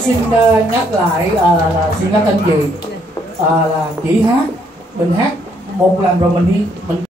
xin uh, nhắc lại à, là xin nhắc anh ờ, chị à, là chỉ hát mình hát một lần rồi mình đi mình